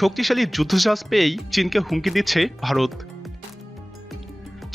শক্তিশালী যুদ্ধজাহাজ পেয়েই চীনকে হুমকি দিচ্ছে ভারত।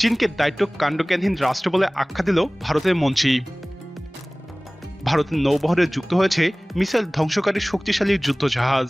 চীনকে দায়িত্ব কাণ্ডজ্ঞানহীন রাষ্ট্র বলে আখ্যা দিল ভারতের মন্ত্রী। ভারতের নৌবহরে যুক্ত হয়েছে মিসাইল ধ্বংসকারী শক্তিশালী যুদ্ধজাহাজ।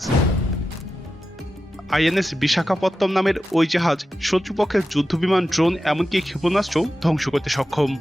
আইএনএস বিশাখাপত্তম নামের ওই জাহাজ শত্রুপক্ষের যুদ্ধবিমান ড্রোন এমনকি ক্ষেপণাস্ত্র ধ্বংস করতে সক্ষম।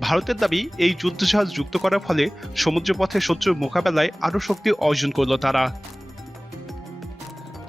ভারতের দাবি, এই যুদ্ধজাহাজ যুক্ত করার ফলে সমুদ্রপথে শত্রুর মোকাবেলায় আরও শক্তি অর্জন করল তারা।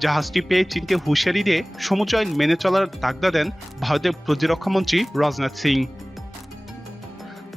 জাহাজটি পেয়ে চীনকে হুঁশিয়ারি দিয়ে সমুদ্র আইন মেনে চলার তাগদা দেন ভারতের প্রতিরক্ষামন্ত্রী রাজনাথ সিং।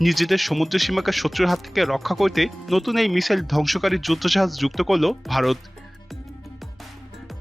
নিজেদের সমুদ্র সীমাকে শত্রুর হাত থেকে রক্ষা করতে নতুন এই মিসাইল ধ্বংসকারী যুদ্ধজাহাজ যুক্ত করল ভারত।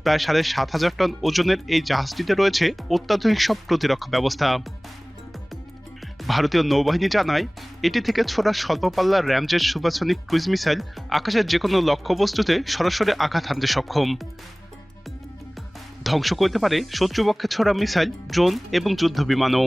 প্রায় সাড়ে সাত হাজার টন ওজনের এই জাহাজটিতে রয়েছে অত্যাধুনিক সব প্রতিরক্ষা ব্যবস্থা। ভারতীয় নৌবাহিনী জানায়, এটি থেকে ছোড়া স্বল্প পাল্লার র্যামজেট সুপারসনিক ক্রুইজ মিসাইল আকাশের যে কোনো লক্ষ্যবস্তুতে সরাসরি আঘাত হানতে সক্ষম। ধ্বংস করতে পারে শত্রুপক্ষে ছোড়া মিসাইল, ড্রোন এবং যুদ্ধ বিমানও।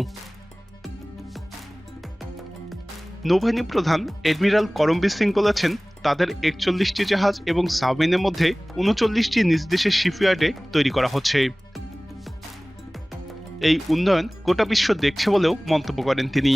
নৌবাহিনী প্রধান এডমিরাল করমবীর সিং বলেছেন তাদের একচল্লিশটি জাহাজ এবং সাবমেরিনের মধ্যে উনচল্লিশটি নিজ দেশের শিপইয়ার্ডে তৈরি করা হচ্ছে। এই উন্নয়ন গোটা বিশ্ব দেখছে বলেও মন্তব্য করেন তিনি।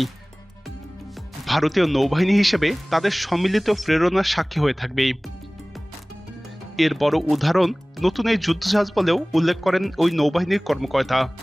ভারতীয় নৌবাহিনী হিসেবে তাদের সম্মিলিত প্রেরণার সাক্ষী হয়ে থাকবে। এর বড় উদাহরণ নতুন এই যুদ্ধজাহাজ বলেও উল্লেখ করেন ওই নৌবাহিনীর কর্মকর্তা।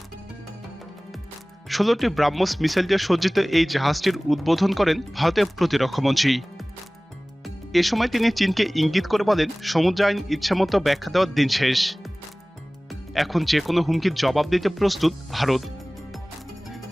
ষোলোটি ব্রাহ্মস মিসাইল দিয়ে সজ্জিত এই জাহাজটির উদ্বোধন করেন ভারতের প্রতিরক্ষামন্ত্রী। এ সময় তিনি চীনকে ইঙ্গিত করে বলেন, সমুদ্র আইন ইচ্ছামতো ব্যাখ্যা দেওয়ার দিন শেষ। এখন যে কোনো হুমকির জবাব দিতে প্রস্তুত ভারত।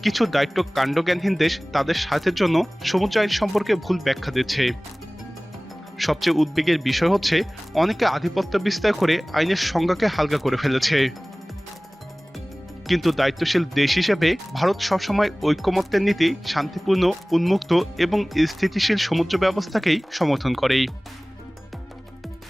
কিছু দায়িত্ব কাণ্ডজ্ঞানহীন দেশ তাদের স্বার্থের জন্য সমুদ্র আইন সম্পর্কে ভুল ব্যাখ্যা দিচ্ছে। সবচেয়ে উদ্বেগের বিষয় হচ্ছে, অনেকে আধিপত্য বিস্তার করে আইনের সংজ্ঞাকে হালকা করে ফেলেছে। কিন্তু দায়িত্বশীল দেশ হিসেবে ভারত সবসময় ঐক্যমত্যের নীতি, শান্তিপূর্ণ, উন্মুক্ত এবং স্থিতিশীল সমুদ্র ব্যবস্থাকেই সমর্থন করে।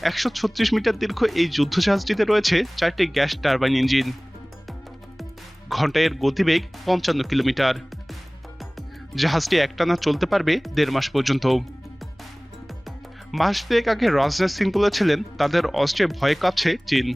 একশো ছত্রিশ মিটার দীর্ঘ এই যুদ্ধজাহাজটিতে রয়েছে চারটি গ্যাস টারবাইন ইঞ্জিন। ঘন্টায় এর গতিবেগ পঞ্চান্ন কিলোমিটার। জাহাজটি একটানা চলতে পারবে দেড় মাস পর্যন্ত। মাস দুয়েক আগে রাজনাথ সিং বলেছিলেন, তাদের অস্ত্রে ভয় কাঁপছে চীন।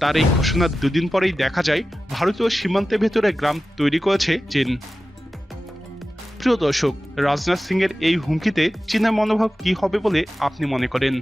তার এই ঘোষণার দুদিন পরেই দেখা যায়, ভারতীয় সীমান্তের ভেতরে গ্রাম তৈরি করেছে চীন। প্রিয় দর্শক, রাজনাথ সিং এর এই হুমকিতে চীনের মনোভাব কি হবে বলে আপনি মনে করেন?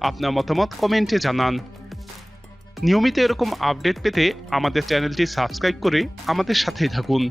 আপনার মতামত কমেন্টে জানান। নিয়মিত এরকম আপডেট পেতে আমাদের চ্যানেলটি সাবস্ক্রাইব করে আমাদের সাথেই থাকুন।